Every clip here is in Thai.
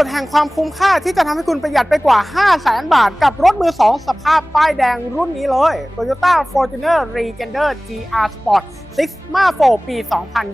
สุดแห่งความคุ้มค่าที่จะทำให้คุณประหยัดไปกว่า 5 0 0แสนบาท กับรถมือ 2 สภาพป้ายแดงรุ่นนี้เลย Toyota Fortuner Regender GR Sport Sigma 4 ปี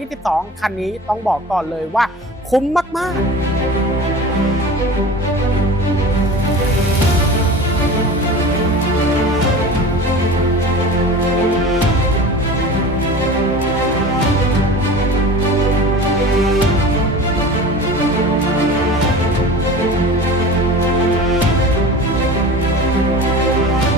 2022 คันนี้ต้องบอกก่อนเลยว่าคุ้มมาก ๆ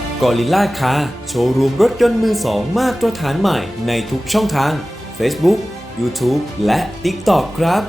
กับ g o r i l l a Car โชว์รูมรถยนต์มือสองมาตรฐานใหม่ในทุกช่องทาง Facebook YouTube และ TikTok ครับ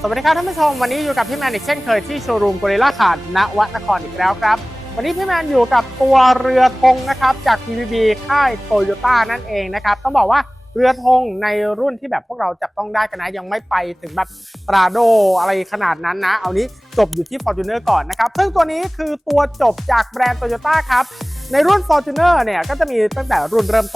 สวัสดีครับท่านผู้ชม วันนี้อยู่กับพี่แมนอีกเช่นเคยที่โชว์รูมกอริล่าคาณวัดนครอีกแล้วครับ วันนี้พี่แมนอยู่กับตัวเรือธงนะครับ จาก PBB ค่ายโตโยต้านั่นเองนะครับ ต้องบอกว่า เรือธงในรุ่นที่แบบพวกเราจับต้องได้กันนะ ยังไม่ไปถึงแบบปราโดอะไรขนาดนั้นนะ เอานี้จบอยู่ที่ Fortuner ก่อนนะครับ ซึ่งตัวนี้คือตัวจบจากแบรนด์โตโยต้าครับ ในรุ่น Fortuner เนี่ยก็จะมีตั้งแต่รุ่นเริ่ม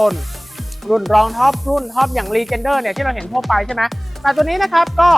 ต้น รุ่นรองท็อปรุ่นท็อปอย่าง Legender เนี่ยที่เราเห็นทั่วไปใช่ไหมแต่ตัวนี้นะครับก็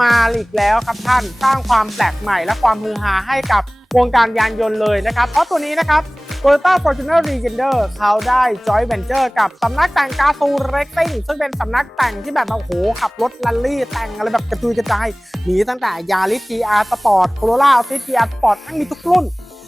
มาอีกแล้วครับท่านสร้างความแปลกใหม่และความฮือฮาให้กับวงการยานยนต์เลยนะครับ เพราะตัวนี้นะครับ Toyota Fortuner Legender เขาได้ Joint Venture กับสำนักแต่งกาซูเร็กซิ่งซึ่งเป็นสำนักแต่งที่แบบโอ้โห ขับรถลัลลี่ แต่งอะไรแบบกระจุยกระจาย มีตั้งแต่ยาริส GR Sport Corolla Altis GR Sport ทั้งมีทุกรุ่น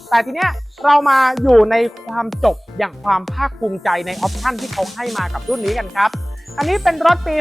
แต่ทีเนี้ยเรามาอยู่ในความจบอย่างความภาคภูมิใจในออปชั่นที่เขาให้มากับรุ่นนี้กันครับ อันนี้เป็นรถปี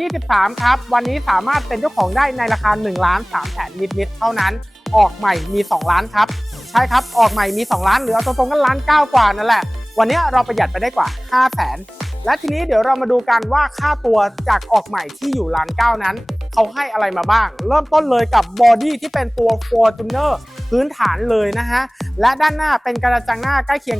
2023 ครับ วันนี้สามารถเป็นเจ้าของได้ในราคา1ล้าน3แสนนิดๆเท่านั้น ออกใหม่มี 2 ล้านครับ ใช่ครับ ออกใหม่มี 2 ล้านหรือเอาตรงๆก็ล้านเก้ากว่านั่นแหละ วันนี้เราประหยัดไปได้กว่า 5 0 0แสนและทีนี้เดี๋ยวเรามาดูกันว่าค่าตัวจากออกใหม่ที่อยู่ล้านเก้านั้น เขาให้อะไรมาบ้าง เริ่มต้นเลยกับบอดี้ที่เป็นตัว Fortuner พื้นฐานเลยนะฮะ และด้านหน้าเป็นกระจังหน้าใกล้เคียง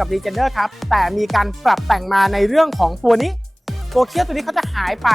กับ Legender ครับ แต่มีการปรับแต่งมาในเรื่องของตัวนี้ ตัวเคียร์ตัวนี้เขาจะหายไป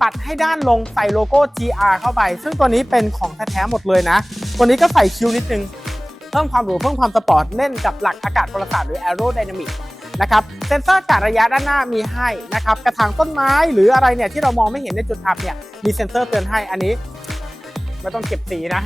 ปัดให้ด้านลงใส่โลโก้ GR เข้าไป ซึ่งตัวนี้เป็นของแท้ๆหมดเลยนะ ตัวนี้ก็ใส่คิ้วนิดนึง เพิ่มความหรูเพิ่มความสปอร์ตเล่นกับหลักอากาศพลศาสตร์หรือ aerodynamic นะครับเซ็นเซอร์อากาศระยะด้านหน้ามีให้นะครับกระถางต้นไม้หรืออะไรเนี่ยที่เรามองไม่เห็นในจุดอับเนี่ยมีเซ็นเซอร์เตือนให้อันนี้ไม่ต้องเก็บสีนะ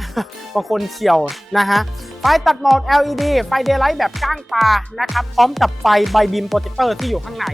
บางคนเฉียวนะฮะไฟตัดหมอก LED ไฟเดย์ไลท์แบบก้างตานะครับพร้อมกับไฟไบบีมโปรเจคเตอร์ที่อยู่ข้างใน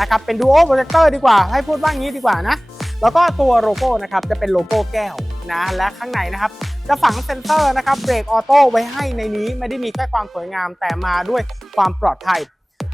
นะครับเป็นดูโอโปรเจคเตอร์ดีกว่า ให้พูดว่างี้ดีกว่านะ แล้วก็ตัวโลโก้นะครับจะเป็นโลโก้แก้วนะและข้างในนะครับ จะฝังเซ็นเซอร์นะครับเบรกออโต้ไว้ให้ในนี้ไม่ได้มีแค่ความสวยงามแต่มาด้วยความปลอดภัย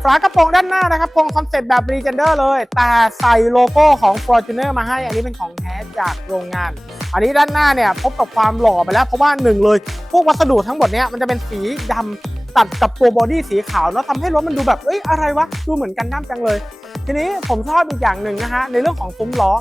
ฝากระโปรงด้านหน้านะครับคงคอนเซ็ปต์แบบ Legender เลย แต่ใส่โลโก้ของ Fortuner มาให้ อันนี้เป็นของแท้จากโรงงาน อันนี้ด้านหน้าเนี่ยพบกับความหล่อไปแล้ว เพราะว่าหนึ่งเลย พวกวัสดุทั้งหมดเนี้ยมันจะเป็นสีดำตัดกับตัวบอดี้สีขาวแล้วทำให้รถมันดูแบบ เอ้ยอะไรวะ ดูเหมือนกันด้ามจังเลย ทีนี้ผมชอบอีกอย่างหนึ่งนะฮะในเรื่องของซุ้มล้อ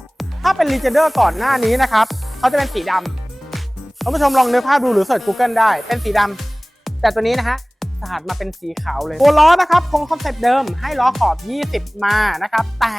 ถ้าเป็น Legender ก่อนหน้านี้นะครับเขาจะเป็นสีดำ ท่านผู้ชมลองนึกภาพดูหรือเสิร์ช Google ได้ เป็นสีดำแต่ตัวนี้นะฮะสหัสมาเป็นสีขาวเลย ตัวล้อนะครับคงคอนเซ็ปต์เดิมให้ล้อขอบ 20 มานะครับแต่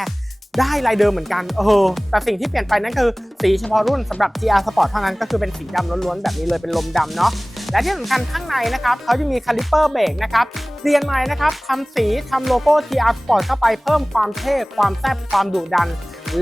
ได้ลายเดิมเหมือนกัน เออ แต่สิ่งที่เปลี่ยนไปนั่นคือสีเฉพาะรุ่นสำหรับ GR Sport เท่านั้นก็คือเป็นสีดำล้วนๆ แบบนี้เลยเป็นลมดำเนาะ และที่สำคัญข้างในนะครับเขาจะมีคาลิปเปอร์เบรกนะครับเปลี่ยนใหม่นะครับทำสีทำโลโก้ GR Sport เข้าไปเพิ่มความเท่ ความแซ่บความดุดัน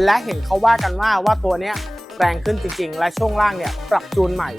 และเห็นเขาว่ากันว่าว่าตัวเนี้ย แรงขึ้นจริง ๆ และช่วงล่างเนี่ยปรับจูนใหม่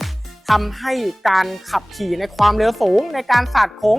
ทำให้การขับขี่ในความเร็วสูง ในการสาดโค้ง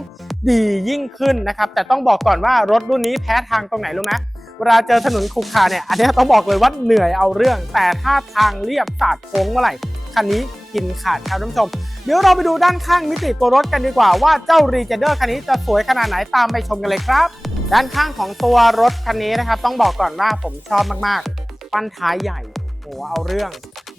ดียิ่งขึ้นนะครับ แต่ต้องบอกก่อนว่ารถรุ่นนี้แพ้ทางตรงไหนรู้ไหมเวลาเจอถนนขรุขระเนี่ยอันนี้ต้องบอกเลยว่าเหนื่อยเอาเรื่อง แต่ถ้าทางเรียบสาดโค้งเมื่อไหร่คันนี้กินขาดครับท่านผู้ชม เดี๋ยวเราไปดูด้านข้างมิติตัวรถกันดีกว่าว่าเจ้า r e g e n d e r คันนี้จะสวยขนาดไหนตามไปชมกันเลยครับ ด้านข้างของตัวรถคันนี้นะครับ ต้องบอกก่อนว่าผมชอบมากๆ ปั้นท้ายใหญ่ โหเอาเรื่อง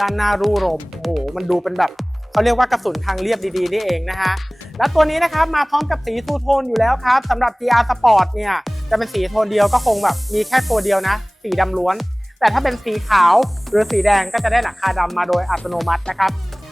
ด้านหน้ารูรมโอ้โหมันดูเป็นแบบเขาเรียกว่ากระสุนทางเรียบดีๆนี่เองนะฮะและตัวนี้นะครับมาพร้อมกับสีทูโทนอยู่แล้วครับสำหรับ GR Sport เนี่ยจะเป็นสีโทนเดียวก็คงแบบมีแค่ตัวเดียวนะ สีดำล้วน แต่ถ้าเป็นสีขาวหรือสีแดงก็จะได้หลังคาดำมาโดยอัตโนมัตินะครับ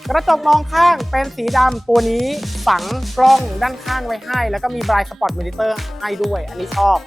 กระจกมองข้างเป็นสีดำตัวนี้ฝังกล้องด้านข้างไว้ให้ แล้วก็มีบรายสปอร์ตมินิเตอร์ให้ด้วย อันนี้ชอบ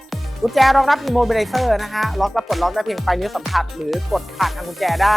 กุญแจรองรับ immobilizer นะฮะ ล็อกและปลดล็อกได้เพียงปลายนิ้วสัมผัส หรือกดผ่านทางกุญแจได้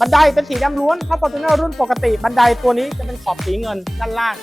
บันไดเป็นสีดำล้วน ถ้า Fortuner รุ่นปกติ บันไดตัวนี้จะเป็นขอบสีเงินด้านล่าง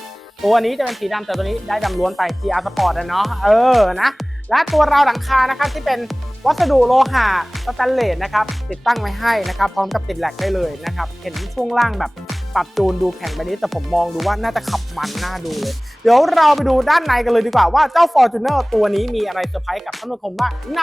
ตัวนี้จะเป็นสีดำแต่ตัวนี้ได้ดำล้วนไป GR Sport อะเนาะ เออ นะ และตัวราวหลังคานะครับที่เป็นวัสดุโลหะสแตนเลสนะครับ ติดตั้งไว้ให้นะครับ พร้อมกับติดแหลกได้เลยนะครับ เห็นช่วงล่างแบบ ปรับจูนดูแข็งไปนิดแต่ผมมองดูว่าน่าจะขับมันน่าดูเลย เดี๋ยวเราไปดูด้านในกันเลยดีกว่าว่าเจ้า Fortuner ตัวนี้มีอะไรเซอร์ไพรส์กับท่านผู้ชมบ้างใน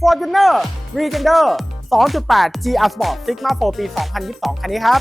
Fortuner Legender 2.8 GR Sport Sigma 4 ปี 2022 คันนี้ครับ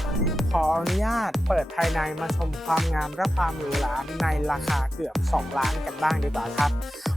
ขออนุญาตเปิดภายในมาชมความงามและความหรูหราในราคาเกือบ 2 ล้านกันบ้างดีกว่าครับ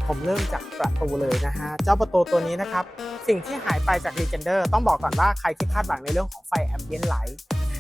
ผมเริ่มจากประตูเลยนะฮะ เจ้าประตูตัวนี้นะครับ สิ่งที่หายไปจาก Legender ต้องบอกก่อนว่าใครที่คาดหวังในเรื่องของไฟ Ambient Light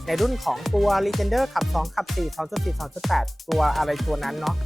ในรุ่นของตัว Legender ขับ 2 ขับ 4 2.4 2.8 ตัวอะไรตัวนั้นเนาะ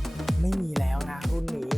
ไม่มีแล้วนะรุ่นนี้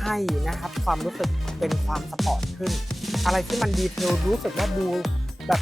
ให้นะครับความรู้สึกเป็นความสปอร์ตขึ้น อะไรที่มันดีเทลรู้สึกว่าดูแบบ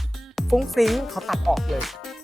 ฟุ้งฟิ้งเขาตัดออกเลย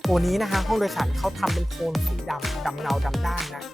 ตัวนี้นะฮะห้องโดยสารเขาทำเป็นโทนสีดำดำเงาดำด้านนะ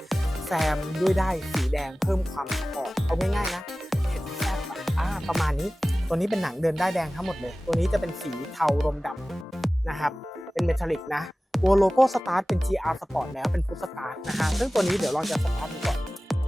แซมด้วยได้สีแดงเพิ่มความสปอร์ตเอาง่ายๆนะเห็นแซมอะอ่าประมาณนี้ ตัวนี้เป็นหนังเดินได้แดงทั้งหมดเลย ตัวนี้จะเป็นสีเทารมดำนะครับ เป็นเมทัลลิกนะตัวโลโก้สตาร์ทเป็น GR Sport แล้วเป็นฟุตสตาร์ทนะฮะซึ่งตัวนี้เดี๋ยวลองจะสตาร์ทดูก่อน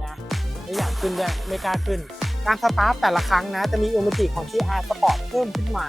นะไม่อยากขึ้นด้วยไม่กล้าขึ้น การสตาร์ทแต่ละครั้งนะจะมีอิโมจิของ GR Sport เพิ่มขึ้นมา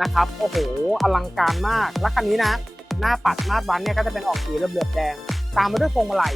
นะครับโอ้โห อลังการมาก แล้วคันนี้นะ หน้าปัดหน้าบันเนี่ยก็จะเป็นออกสีเหลือบแดง ตามมาด้วยพวงมาลัย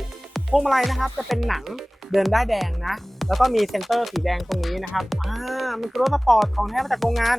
พวงมาลัยนะครับจะเป็นหนังเดินได้แดงนะ แล้วก็มีเซนเตอร์สีแดงตรงนี้นะครับอ่ามันคือรถสปอร์ตของแท้มาจากโรงงาน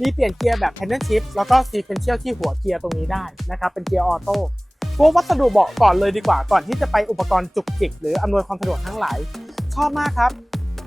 มีเปลี่ยนเกียร์แบบ p a n d l shift แล้วก็ sequential ที่หัวเกียร์ตรงนี้ได้นะครับเป็นเกียร์ออโต้ตัววัสดุเบาะก่อนเลยดีกว่า ก่อนที่จะไปอุปกรณ์จุกจิก หรืออำนวยความสะดวกทั้งหลาย ชอบมากครับ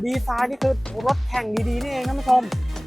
ดีไซน์นี่คือรถแข่งดีๆนี่เองท่านผู้ชม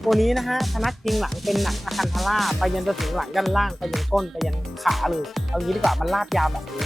ตัวนี้นะฮะพนักพิงหลังเป็นหนังอะคันทาร่าไปยันจนถึงหลังด้านล่างไปยันก้นไปยันขาเลยเอางี้ดีกว่ามันลาดยาวแบบนี้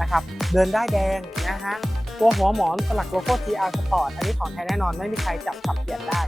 นะครับเดินได้แดงนะฮะตัวหัวหมอนสลักโลโก้ TR Sport อันนี้ของแท้แน่นอนไม่มีใครจับสับเปลี่ยนได้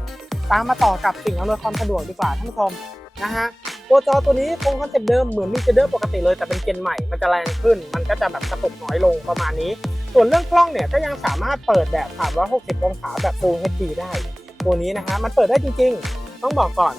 ตามมาต่อกับสิ่งอำนวยความสะดวกดีกว่าท่านผู้ชมนะฮะตัวจอตัวนี้คงคอนเซ็ปต์เดิมเหมือนมีเจเดอร์ปกติเลยแต่เป็นเจนใหม่มันจะแรงขึ้น มันก็จะแบบกระตุกน้อยลงประมาณนี้ ส่วนเรื่องกล้องเนี่ยก็ยังสามารถเปิดแบบ360องศาแบบ Full HD ได้ ตัวนี้นะฮะมันเปิดได้จริง ๆ ต้องบอกก่อน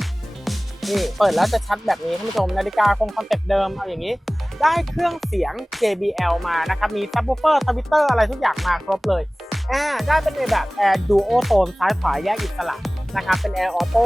นี่เปิดแล้วจะชัดแบบนี้ท่านผู้ชมนาฬิกาคงคอนเซ็ปต์เดิมเอาอย่างนี้ ได้เครื่องเสียง JBL มานะครับมีซับ w ูเ e อร์ทวิตเตอร์อะไรทุกอย่างมาครบเลยอ่าได้เป็นในแบบ Air Duo Tone ซ้ายขวาแยกอิสระ นะครับเป็น Air Auto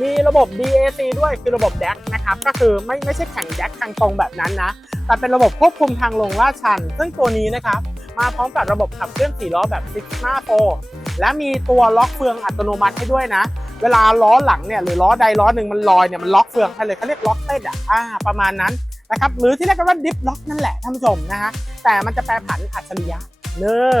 มีระบบ DAC ด้วยคือระบบ DAC นะครับก็คือไม่ไม่ใช่แข่ง DAC ทางตรงแบบนั้นนะ แต่เป็นระบบควบคุมทางลงลาดชัน ซึ่งตัวนี้นะครับมาพร้อมกับระบบขับเคลื่อน4ล้อแบบ Sigma 4และมีตัวล็อกเฟืองอัตโนมัติให้ด้วยนะ เวลาล้อหลังเนี่ยหรือล้อใดล้อหนึ่งมันลอยเนี่ยมันล็อกเฟืองให้เลยเขาเรียกล็อกเต้นอะอ่าประมาณนั้นนะครับหรือที่เรียกกันว่าดิฟล็อกนั่นแหละท่านผู้ชมนะฮะแต่มันจะแปรผันอัจฉริยะเนอ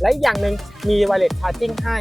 และอีกอย่างหนึ่งมีไวเลสชาร์จิ่งให้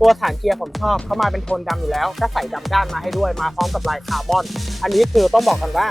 ตัวฐานเกียร์ผมชอบเขามาเป็นโทนดำอยู่แล้ว ก็ใส่ดำด้านมาให้ด้วยมาพร้อมกับลายคาร์บอน อันนี้คือต้องบอกกันว่า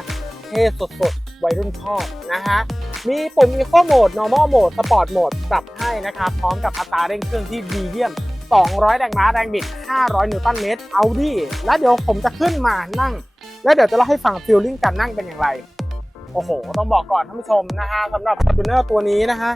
เท่สดๆ วัยรุ่นชอบนะฮะ มีปุ่ม Eco Mode Normal Mode Sport Mode ปรับให้นะครับ พร้อมกับอัตราเร่งเครื่องที่ดีเยี่ยม 200 แรงม้าแรงบิด 500 นิวตันเมตร เอาดิแล้วเดี๋ยวผมจะขึ้นมานั่ง แล้วเดี๋ยวจะเล่าให้ฟังฟิลลิ่งการนั่งเป็นอย่างไร โอ้โห ต้องบอกก่อนท่านผู้ชมนะฮะสำหรับ Fortuner ตัวนี้นะฮะ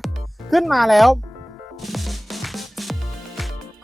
ขึ้นมาแล้ว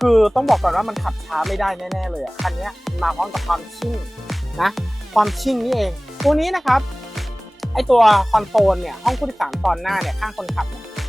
คือต้องบอกก่อนว่ามันขับช้าไม่ได้แน่ๆเลยอะคันนี้มาพร้อมกับความชิ่งนะความชิ่งนี่เอง ตัวนี้นะครับไอตัวคอนโซลเนี่ยห้องผู้โดยสารตอนหน้าเนี่ยข้างคนขับ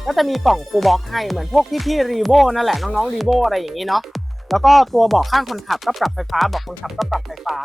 ก็จะมีกล่องคูลบ็อกให้เหมือนพวกพี่ๆรีโวนั่นแหละน้องๆรีโวอะไรอย่างนี้เนาะแล้วก็ตัวบาะข้างคนขับก็ปรับไฟฟ้าบาะคนขับก็ปรับไฟฟ้า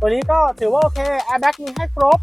ตัวนี้ก็ถือว่าโอเคแอร์แบ็กมีให้ครบ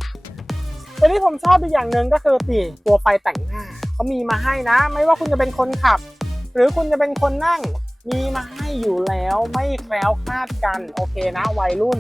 ตัวนี้ผมชอบอีกอย่างหนึ่งก็คือตีตัวไฟแต่งหน้าเขามีมาให้นะ ไม่ว่าคุณจะเป็นคนขับ หรือคุณจะเป็นคนนั่ง มีมาให้อยู่แล้วไม่แคล้วคลาดกันโอเคนะวัยรุ่น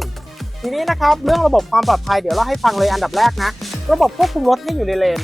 ทีนี้นะครับเรื่องระบบความปลอดภัยเดี๋ยวเราให้ฟังเลยอันดับแรกนะ ระบบควบคุมรถให้อยู่ในเลน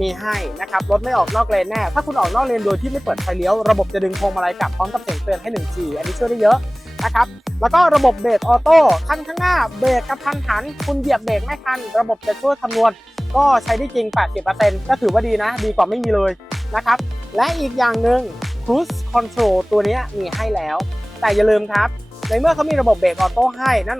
มีให้นะครับรถไม่ออกนอกเลนแน่ถ้าคุณออกนอกเลนโดยที่ไม่เปิดไฟเลี้ยวระบบจะดึงพวงมาลัยกลับพร้อมกับเสียงเตือนให้ 1G อันนี้ช่วยได้เยอะนะครับแล้วก็ระบบเบรกออโต้คันข้างหน้าเบรกกระทันหัน คุณเหยียบเบรกไม่ทัน ระบบจะช่วยคำนวณ ก็ใช้ได้จริง 80%ก็ถือว่าดีนะ ดีกว่าไม่มีเลยนะครับ และอีกอย่างหนึ่ง Cruise Control ตัวนี้มีให้แล้ว แต่อย่าลืมครับ ในเมื่อเขามีระบบเบรกออโต้ให้ นั่น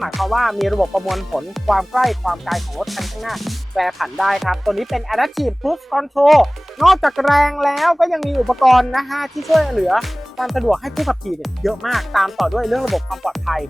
หมายความว่ามีระบบประมวลผลความใกล้ความไกลของรถคันข้างหน้าแปรผันได้ครับ ตัวนี้เป็น Adaptive Cruise Control นอกจากแรงแล้วก็ยังมีอุปกรณ์นะฮะที่ช่วยเหลือ ความสะดวกให้ผู้ขับขี่เนี่ยเยอะมากตามต่อด้วยเรื่องระบบความปลอดภัย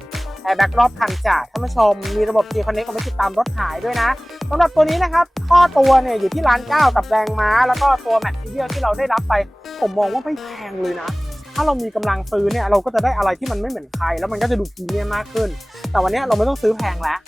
แอร์แบ็กรอบคันจ่าท่านผู้ชมมีระบบ G Connect เอาไว้ติดตามรถหายด้วยนะสำหรับตัวนี้นะครับข้อตัวเนี่ยอยู่ที่ล้านเก้ากับแรงม้า แล้วก็ตัวแมททีเรียลที่เราได้รับไป ผมมองว่าไม่แพงเลยนะ ถ้าเรามีกำลังซื้อเนี่ยเราก็จะได้อะไรที่มันไม่เหมือนใคร แล้วมันก็จะดูพรีเมียมมากขึ้น แต่วันนี้เราไม่ต้องซื้อแพงแล้ว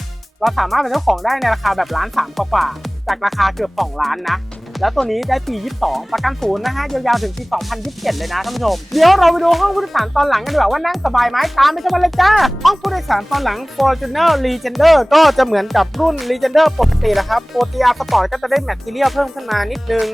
เราสามารถเป็นเจ้าของได้ในราคาแบบล้านสามกว่าจากราคาเกือบ2ล้านนะ แล้วตัวนี้ได้ปี 22 ประกันศูนย์นะฮะยาวๆถึงปี 2027 เลยนะท่านผู้ชม เดี๋ยวเราไปดูห้องผู้โดยสารตอนหลังกันดีกว่าว่านั่งสบายไหมตามไปกันมาเลยจ้า ห้องผู้โดยสารตอนหลัง Fortuner Legender ก็จะเหมือนกับรุ่น Legender ปกติแหละครับตัว TR Sport ก็จะได้แมทเทียลเพิ่มขึ้นมานิดนึง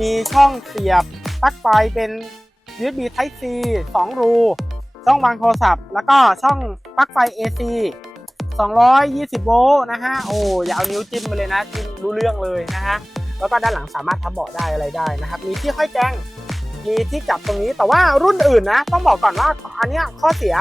มีช่องเสียบปลั๊กไฟเป็น USB Type C 2 รู ช่องวางโทรศัพท์ แล้วก็ช่องปลั๊กไฟ AC 220 โวลต์นะฮะ โอ้ยาเอานิ้วจิ้มไปเลยนะ จิ้มรู้เรื่องเลยนะฮะ แล้วก็ด้านหลังสามารถทับเบาะได้อะไรได้นะครับ มีที่ห้อยแกงมีที่จับตรงนี้ แต่ว่ารุ่นอื่นนะ ต้องบอกก่อนว่าอันนี้ข้อเสีย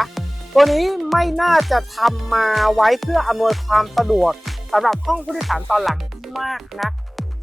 ตัวนี้ไม่น่าจะทำมาไว้เพื่ออำนวยความสะดวกสำหรับห้องผู้โดยสารตอนหลังมากนะ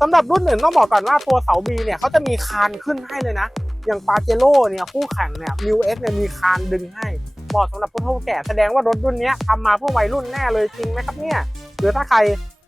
สำหรับรุ่นอื่นต้องบอกก่อนว่าตัวเสาบีเนี่ยเขาจะมีคานขึ้นให้เลยนะ อย่างปาเจโร่เนี่ยคู่แข่งเนี่ยมิวเอสเนี่ยมีคานดึงให้เหมาะสำหรับผู้เฒ่าแก่แสดงว่ารถรุ่นนี้ทำมาเพื่อวัยรุ่นแน่เลยจริงไหมครับเนี่ยหรือถ้าใคร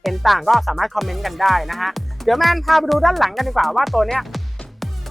เห็นต่างก็สามารถคอมเมนต์กันได้นะฮะ เดี๋ยวแมนพาไปดูด้านหลังกันดีกว่าว่าตัวเนี้ย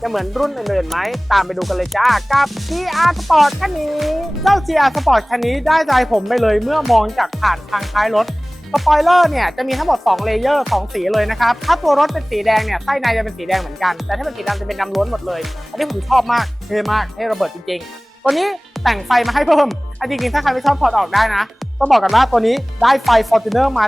จะเหมือนรุ่นอื่นๆไหม ตามไปดูกันเลยจ้า กับ GR Sport คันนี้ เจ้า GR Sport คันนี้ได้ใจผมไปเลยเมื่อมองจากผ่านทางท้ายรถสปอยเลอร์เนี่ยจะมีทั้งหมด 2 เลเยอร์ 2 สีเลยนะครับ ถ้าตัวรถเป็นสีแดงเนี่ยไส้ในจะเป็นสีแดงเหมือนกัน แต่ถ้าเป็นสีดำจะเป็นดำล้วนหมดเลย อันนี้ผมชอบมาก เท่มากเท่ระเบิดจริงๆ ตัวนี้แต่งไฟมาให้เพิ่มอันจริงๆถ้าใครไม่ชอบถอดออกได้นะ ต้องบอกกันว่าตัวนี้ได้ไฟ Fortuner มา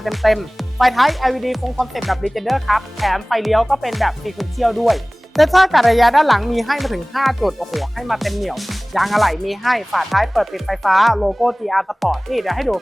เต็มๆ ไฟท้าย LED คงคอนเซ็ปต์แบบ Legender ครับ แถมไฟเลี้ยวก็เป็นแบบ sequential ด้วยเซนเซอร์การระยะด้านหลังมีให้มาถึง 5 จุด โอ้โห ให้มาเต็มเหนียวยางอะไหล่มีให้ฝาท้ายเปิดปิดไฟฟ้าโลโก้ GR Sport นี่เดี๋ยวให้ดู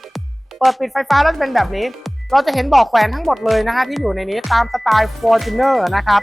เปิดปิดไฟฟ้าแล้วจะเป็นแบบนี้ เราจะเห็นบอกแขวนทั้งหมดเลยนะฮะที่อยู่ในนี้ตามสไตล์ Fortuner นะครับ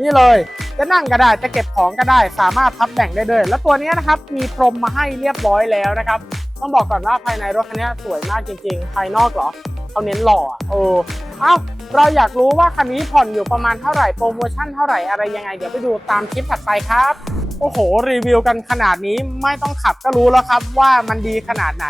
นี่เลยจะนั่งก็ได้จะเก็บของก็ได้ สามารถพับแบ่งได้ด้วยแล้วตัวนี้นะครับมีพรมมาให้เรียบร้อยแล้วนะครับต้องบอกก่อนว่าภายในรถคันนี้สวยมากจริง ๆ ภายนอกเหรอ เขาเน้นหล่ออะเออเอ้าเราอยากรู้ว่าคันนี้ผ่อนอยู่ประมาณเท่าไหร่โปรโมชั่นเท่าไหร่อะไรยังไง เดี๋ยวไปดูตามคลิปถัดไปครับโอ้โห รีวิวกันขนาดนี้ไม่ต้องขับก็รู้แล้วครับว่ามันดีขนาดไหน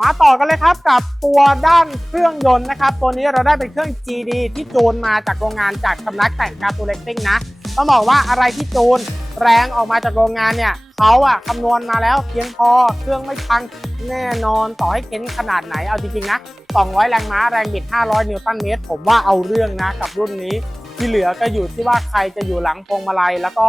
มาต่อกันเลยครับกับตัวด้านเครื่องยนต์นะครับ ตัวนี้เราได้เป็นเครื่อง GD ที่จูนมาจากโรงงานจากสำนักแต่งการตูเล็กติ้งนะต้องบอกว่าอะไรที่จูนแรงออกมาจากโรงงานเนี่ย เขาอะคำนวณมาแล้วเพียงพอเครื่องไม่พังแน่นอนต่อให้เค้นขนาดไหนเอาจริงๆนะ 200 แรงม้าแรงบิด 500 นิวตันเมตร ผมว่าเอาเรื่องนะกับรุ่นนี้ ที่เหลือก็อยู่ที่ว่าใครจะอยู่หลังพวงมาลัย แล้วก็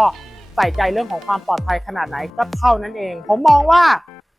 ใส่ใจเรื่องของความปลอดภัยขนาดไหนก็เท่านั้นเอง ผมมองว่า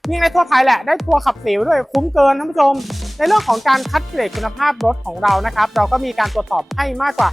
นี่ไงทั่วไทยแหละได้ทัวร์ขับสีด้วยคุ้มเกินท่านผู้ชม ในเรื่องของการคัดเกรดคุณภาพรถของเรานะครับ เราก็มีการตรวจสอบให้มากกว่า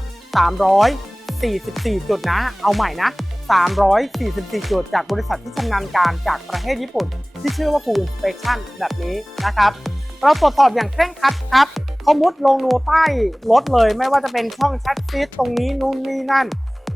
344 จุดนะ เอาใหม่นะ 344 จุด จากบริษัทที่ชำนาญการจากประเทศญี่ปุ่น ที่ชื่อว่า Full Inspection แบบนี้นะครับ เราตรวจสอบอย่างเคร่งครัดครับเขามุดลงรูใต้รถเลย ไม่ว่าจะเป็นช่องแชทซีทตรงนี้นู่นนี่นั่น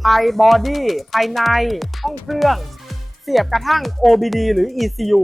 ภายบอดี้ภายในห้องเครื่อง เสียบกระทั่ง OBD หรือ ECU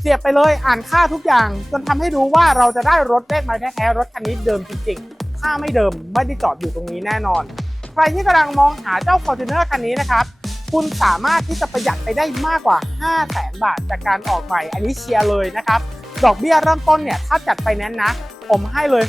เสียบไปเลยอ่านค่าทุกอย่าง จนทำให้รู้ว่าเราจะได้รถเลขไม้แท้ๆรถคันนี้เดิมจริงๆ ถ้าไม่เดิมไม่ได้จอดอยู่ตรงนี้แน่นอน ใครที่กำลังมองหาเจ้า Fortuner คันนี้นะครับ คุณสามารถที่จะประหยัดไปได้มากกว่า 5 0 0แสนบาทจากการออกใหม่ อันนี้เชียร์เลยนะครับ ดอกเบี้ยเริ่มต้นเนี่ย ถ้าจัดไปแนนซ์นะ ผมให้เลย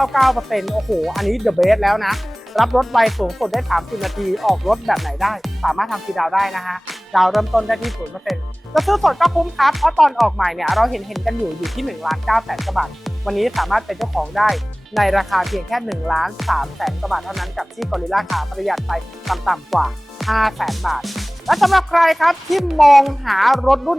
0.99%โอ้โห อันนี้เดอะเบสแล้วนะ รับรถไวสูงสุดได้ 30 นาที ออกรถแบบไหนได้ สามารถทำฟรีดาวได้นะฮะ ดาวเริ่มต้นได้ที่ 0%จะซื้อสดก็คุ้มครับ เพราะตอนออกใหม่เนี่ย เราเห็นเห็นกันอยู่อยู่ที่1ล้าน9แสนกว่าบาท วันนี้สามารถเป็นเจ้าของได้ในราคาเพียงแค่1ล้าน3แสนกว่าบาทเท่านั้นกับที่กอริลลาคาประหยัดไปต่ำๆกว่า 5แสนบาท และสำหรับใครครับที่มองหารถรุ่น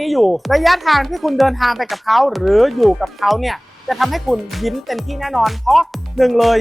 นี้อยู่ ระยะทางที่คุณเดินทางไปกับเขาหรืออยู่กับเขาเนี่ยจะทำให้คุณยิ้มเต็มที่แน่นอน เพราะหนึ่งเลย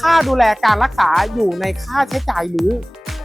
ค่าดูแลการรักษาอยู่ในค่าใช้จ่ายหรือ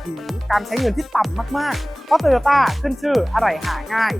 หรือการใช้เงินที่ต่ำมากๆ เพราะโตโยต้าขึ้นชื่ออะไรหาง่าย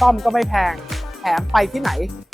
ซ่อมก็ไม่แพง แถมไปที่ไหน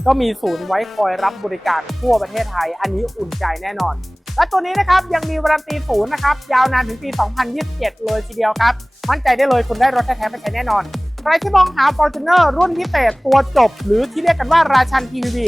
ก็มีศูนย์ไว้คอยรับบริการทั่วประเทศไทย อันนี้อุ่นใจแน่นอน และตัวนี้นะครับยังมีวารันตีศูนย์นะครับยาวนานถึงปี 2027 เลยทีเดียวครับ มั่นใจได้เลยคุณได้รถแท้ๆไปใช้แน่นอน ใครที่มองหา Fortuner รุ่นพิเศษตัวจบ หรือที่เรียกกันว่าราชัน PPV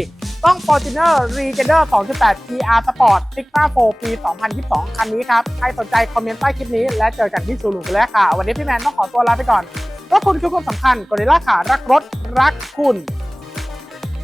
ต้อง Fortuner Regener 2.8 GR Sport Sigma 4 ปี 2022 คันนี้ครับ ใครสนใจคอมเมนต์ใต้คลิปนี้ และเจอกันที่ชูรูมกันแล้วค่ะ วันนี้พี่แมนต้องขอตัวลาไปก่อนเพราะคุณคือคนสำคัญกอริล่าขารักรถรักคุณ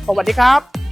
สวัสดีครับ